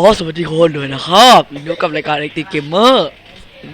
อสวัสดีคนด้วยนะครับอยู่กับรายการเอ็กตีเกมเมอร์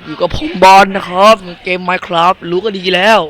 อยู่กับผมบอลนะครับ เกม Minecraft รู้ก็ดีแล้ว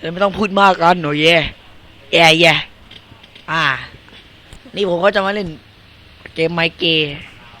จะไม่ต้องพูดมากกันหน่อยแย่แย่แย่อ่า นี่ผมก็จะมาเล่นเกมไมเก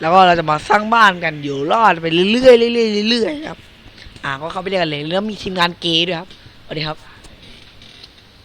แล้วก็เราจะมาสร้างบ้านกันอยู่รอดไปเรื่อยๆเรื่อยๆเรื่อยๆครับ อ่าก็เข้าไปเล่นกันเลยแล้วมีทีมงานเกย์ด้วยครับสวัสดีครับ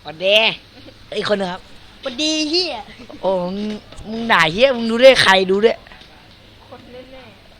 สวัสดีอีกคนหนึงครับปดีเฮียโอ้มึงมึงด่าเฮียมึงดูด้วยใครดูด้วยคนเล่นแน่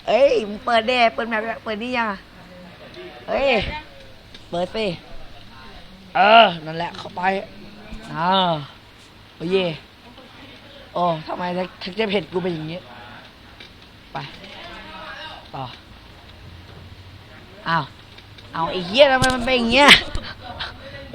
เอ้ยมึงเปิดเด้เปิดแมปเปิดนี่ยังอะเฮ้ย เปิดสิเออ นั่นแหละเข้าไปอ่าโอ้ยโอ้ทำไมทักเจอเพจกูเป็นอย่างงี้ ไป ต่อ อ้าว เอาไอ้เหี้ยทำไมมันเป็นอย่างเงี้ย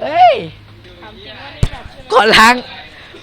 เฮ้ยก่อนล้าง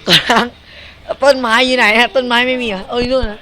ก่อนล้าง ต้นไม้อยู่ไหนฮะ ต้นไม้ไม่มีเหรอเอ้ยนู่นนะ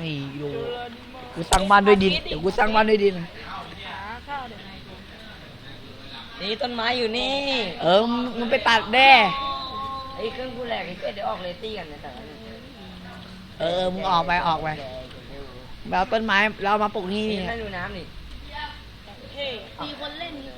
ไม่ดูเออดีมากกูสร้างบ้านด้วยดิน เดี๋ยวกูสร้างบ้านด้วยดิน หาข้าวเดี๋ยวนี่ต้นไม้อยู่นี่เออมึงมึงไปตัดแด้ไอ้เครื่องกูแหลกไอ้เจ๊เดี๋ยวออกเลตี้กันนะแต่ละเออมึงออกไปออกไปไปเอาต้นไม้แล้วเอามาปลูกที่นี่นี่นั่งดูน้ำนี่เฮ้มีคนเล่นนี่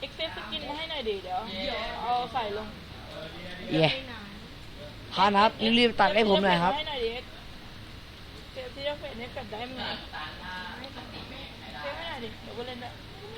เอ็กเซสสกินมาให้หน่อยดิเดี๋ยวเอาใส่ลงเย่พานะครับรีบๆตัดให้ผมหน่อยครับ ให้หน่อยดิ เซฟที่จะเฟดให้กัดได้ไหมเซฟให้หน่อยดิเดี๋ยวก็เล่นได้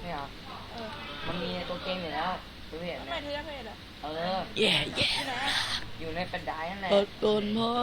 ไม่เหรอเออมันมีตัวเกมอยู่แล้วดูเห็นทำไหไมมเธอจะเฟดอะเออเย่เย่ที่ไหนอะอยู่ในแฟนไดร์นั่นแหละ ตัดต้นไม้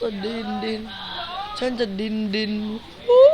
ก็ดินดิน ฉันจะดินดินฮู้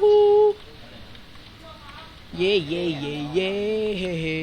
ฮู้เย่เย่เย่เย่เฮ่เฮ่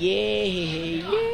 เย่เฮ่เฮ่เย่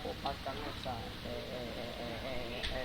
โอ้ปักกันไม่ใส่เออเออเออเออเออเอ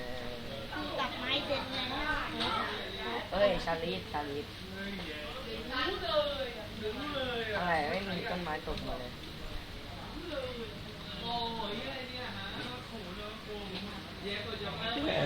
อ ตัดไม้เสร็จแล้ว เอ้ย ชาลีฟชาลีฟอะไรไม่มีต้นไม้ตกมาเลย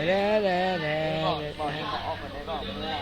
เด้เด้เด้บอกเด้บอกให้เขาออกมาได้บอกมึงแหลก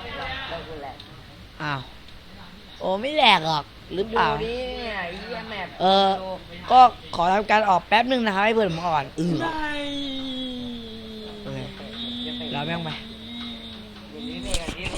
แล้วกูแหลกอ้าวโอ้ไม่แหลกหรอกหรือเปดูล่าดิเนี่ยไอ้เหี้ยแมปเออ ก็ขอทำการออกแป๊บนึงนะครับให้เพื่อนผมก่อนอือโอเคเราแม่งไป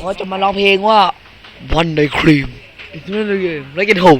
เขาจะมาร้องเพลงว่าวันในครีมอีกนิดนึงเองแล้วกินหง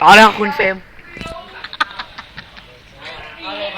ต่อแล้วคุณเฟรม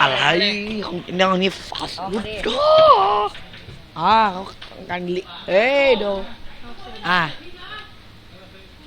อะไรของน้องนี่ฟาสต์ฟู้ดอ่าเขาการลิเอ้ยดูอ่า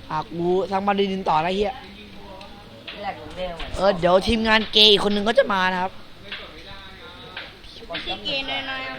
อ่ากูสร้างบ้านดินต่อแล้วเฮียแหลกเหมือนเดิมเออเดี๋ยวทีมงานเกย์อีกคนนึงก็จะมานะครับพี่เกย์น้อยๆอะ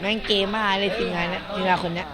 แม่งเกย์มากเลยทีมงานเนี้ยทีมงานคนเนี้ย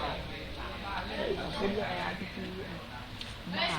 ชาลีมาดิเอ้ย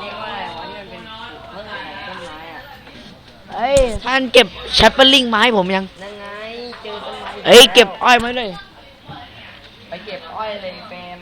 เรียกว่าอะไรวะนี่มันเป็นเพิ่งต้นไม้อะเอ้ยท่านเก็บแชปเปอร์ลิงมาให้ผมยังนั่นไงเจอต้นไม้เอ้ยเก็บอ้อยมาด้วยไปเก็บอ้อยเลยแฟม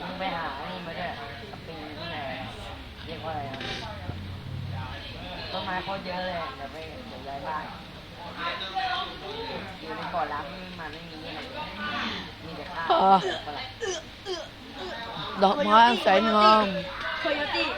มึงไปหานี่มาด้วยปริงที่ไหนเรียกว่าอะไรต้นไม้โคตรเยอะเลยเดี๋ยวไปเดี๋ยวย้าย บ้านอยู่ในบ่อล้างมันไม่มีอะไรมีแต่ข้าวอ่าดอกไม้อันแสนงามโคโยตี้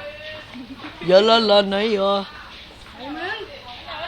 เยอะเลยเลยไหนเยอะไอ้มึง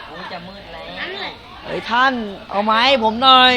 โอ้ยจะมืดแล้วนั่นแหละเฮ้ยท่านเอาไม้ให้ผมหน่อย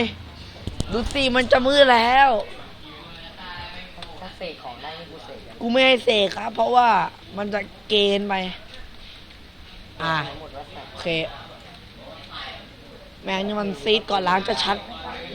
ดูสิมันจะมืดแล้วถ้าเสกของได้นี่กูเสกอะกูไม่ให้เสกครับ เพราะว่ามันจะเกณฑ์ไปอ่าหมดว่าสัตว์โอเค แม่งนี่มันซีดเกาะล้างจะชัด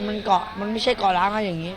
มันเกาะมันไม่ใช่เกาะล้างอะอย่างนี้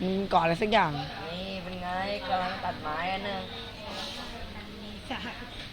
มันเกาะอะไรสักอย่างนี่เป็นไงกำลังตัดไม้อันหนึง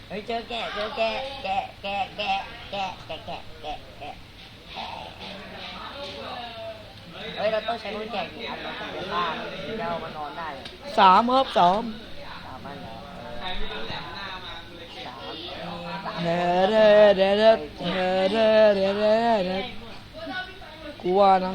เฮ้ยเจอแกะเจอแกะแกะแกะแกะแกะแกะแกะแกะแกะเฮ้ยเราต้องใช้มือแกะกี่อันเราถึงจะฆ่าถึงจะเอามานอนได้อะสามครับสามสามอันเหรอส กูว่านะ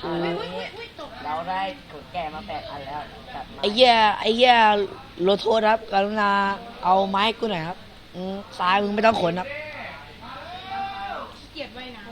กูเราได้ขนแกะมาแปดอันแล้วไอ้แย่ไอ้แย่โลโทษครับกรุณาเอาไม้กูหน่อยครับอืมซ้ายมึงไม่ต้องขนครับเกลียดไว้นะ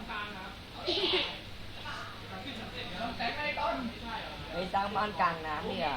เฮ้ยสร้างบ้านกลางน้ำเนี่ย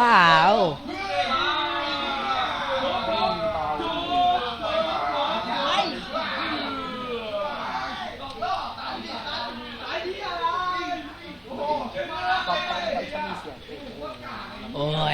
บ้า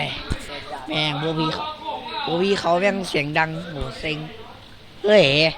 ยเสียแม่งพวกพี่เขาพวกพี่เขาแม่งเสียงดังโหเซ็งเฮ้ยเนี่ย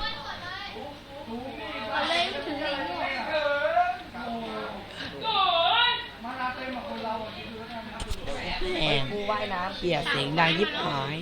แม่งกูว่ายน้ำเขียเสียงดังยิบหาย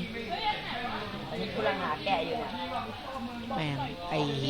อันนี้กูกำลังหาแกะอยู่นี่ยแม่งไอ้เ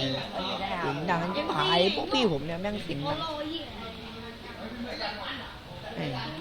สียงดังยิบหายพวกพี่ผมเนี่ยแม่งเสียงดัง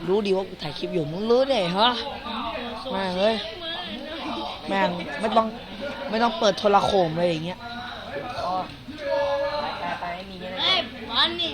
รู้ดีว่ากูถ่ายคลิปอยู่มึงรู้เนี่ยฮะแม่งเอ้ยแม่งไม่ต้องไม่ต้องเปิดโทรโขงเลยอย่างเงี้ยอ๋อไปไปไปไม่มีเนี่ยนะเอ้ยบอลนี่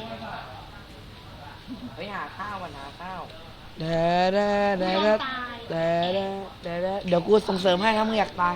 เฮ้ยหาข้าวก่อนหาข้าวเด้อเด้อเด้อเด้อเด้อเด้อเด้อเด้อเดี๋ยวกูส่งเสริมให้ถ้ามึงอยากตาย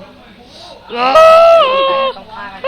แต่ต้องฆ่ากัน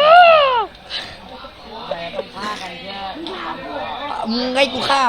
แต่ต้องฆ่ากันเพื่อทำหัวมึงให้กูข้า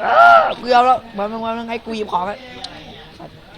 วกูยอมแล้วมันมันมันให้กูหยิบของให้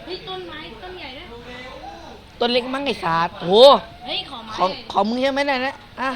เฮ้ยต้นไม้ต้นใหญ่ด้วยต้นเล็กมั้งไอ้สาดโอ้โหเฮ้ยขอไม้ของของมึงใช่ไหมเนี่ยนะอะ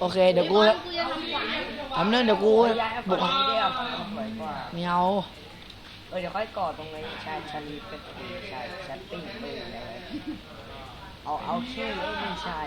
โอเคเดี๋ยวกูฮ้กูจะทำขวานทำเนื่องเดี๋ยวกูย้ายเอาบุฝั่กงนี้ได้เอาสวยกว่าไม่เอาเออเดี๋ยวค่อยกอดตรงนี้ชายชาลีเป็นปืนชายแชทปิ้งปืนอะไรไว้เอาเอาชื่อไอ้ไม่ใช่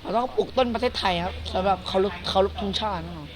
เราต้องปลูกต้นประเทศไทยครับสำหรับเขารพเขารพธงชาตินะครับ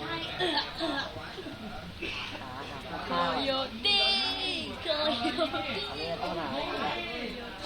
หาหาข้าว โยดีโยโยดี อันนี้ต้องหา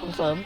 ส่งเสริม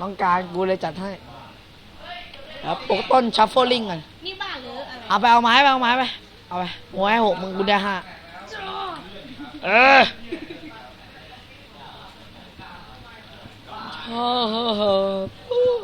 ต้องการกูเลยจัดให้ ครับปลูกต้นชัฟเฟิลลิงกันนี่บ้าหรืออะไรเอาไปเอาไม้ไปเอาไม้ไป เอาไปหัวให้หกมึงกูได้ห้าจ้าเออเฮ้อเฮ้อเฮ้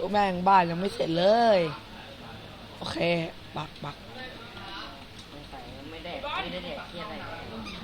อแม่งบ้านยังไม่เสร็จเลย โอเคปักปักสงสัยไม่ได้ไม่ได้เด็กเครียดอะไร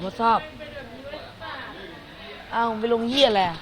ทดสอบ เอาไปลงเยี่ยอะไรอะ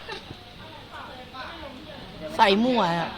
ใส่มั่วอะ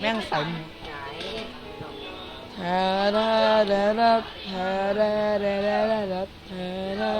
แม่งใส่มั่วไหนแทดาดาดาแทดาดาดาดาดาแทดา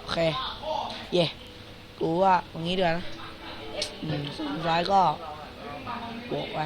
โอเค เย่กูว่าตรงนี้เดือนนะหนึ่งสองร้อยก็บวกไป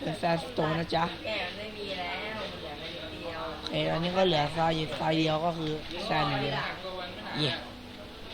เป็นแฟนสโตนนะจ๊ะแกไม่มีแล้วมันเหลือแค่นิด เดียวโอเคอันนี้ก็เหลือซอยซอยเดียวก็คือแฟนอย่างเดียวเย่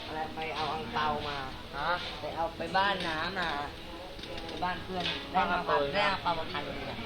อะไรไปเอาอังเปามาฮะไปเอาไปบ้านน้ำน่ะไปบ้านเพื่อนได้มาพันได้มาประมาณพันหนึงอะ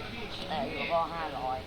แต่อยู่ก็ห้าร้อย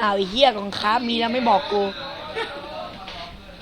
อ้าวไอ้เหี้ยของค้ามีแล้วไม่บอกกู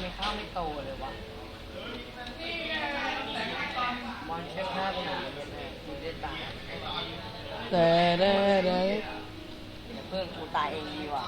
ไม่เข้าไม่โตเลยวะบอลเช็คหน้ากูหน่อยเดี๋ยวแม่กูได้ตายแต่แต่แต่เดี๋ยวเพื่อน กูตายเองดีกว่า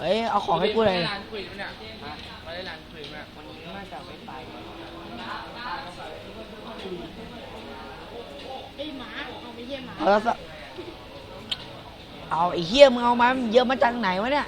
เอ้ยเอาของให้กูเลยฮะวันนี้น่าจะไม่ไปไอ้หมาเอาไปเยี่ยมหมาเอาแล้วสเอาไอ้เหี้ยมึงเอามามันเยอะมาจากไหนวะเนี่ย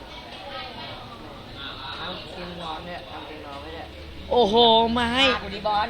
ทำเตียงนอนเนี่ยทำเตียงนอนไว้เนี่ยโอ้โห มาให้ ฆ่ากูดีบอล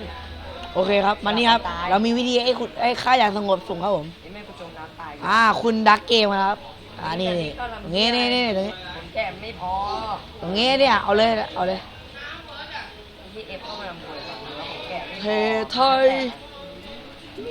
โอเคครับ มานี่ครับ ตาย เรามีวิธีให้คุณให้ค่าอย่างสงบสุขครับผม ไอ้แม่กูจมน้ำตายอยู่อ่า คุณดักเกมครับ อ่านี่นี่ตรงนี้นี่นี่ตรงนี้ผมแก้มไม่พอตรงนี้เนี่ยเอาเลยเอาเลยไอ้ที่เอฟเข้ามาทำบุญแล้วผมแก้มไม่พอเทไทย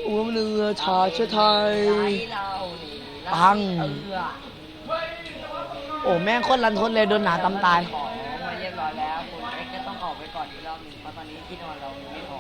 หัวเรือชาติไทยไล่เราหนีไล่ปังเออโอ้แม่งโคตรรันทดเลยโดนหนาตำตายของมาเรียบร้อยแล้วคุณเอ็กซ์ก็ต้องออกไปก่อนอีกรอบหนึงเพราะตอนนี้ที่นอนเรายังไม่พอ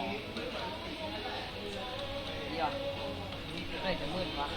เดี๋ยวเมื่อไหร่จะมืดวะ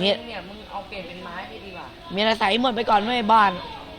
เนี่ยเนี่ยมึงเอาเปลี่ยนเป็นไม้ไปดีกว่ามีอะไรใส่หมดไปก่อนไม่บ้าน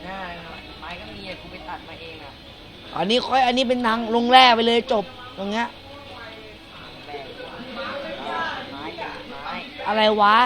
หน้าไม้ก็มีอะกูไปตัดมาเองอะอันนี้ค่อยอันนี้เป็นทางลงแร่ไปเลยจบตรงเงี้ย แบกไม้กับไม้อะไรวะ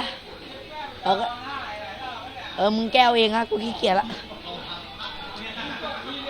เออก็เออมึงแก้วเองอะกูขี้เกียจละ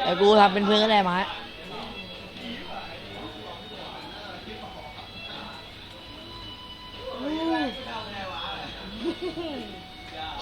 แต่กูทำเป็นเพื่อนก็ได้มา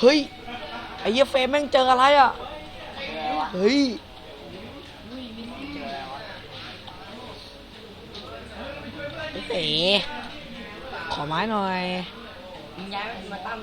เฮ้ย ไอ้เหี้ยเฟรมแม่งเจออะไรอะ เฮ้ยเอ๋ขอไม้หน่อย มึงย้ายมาตั้ง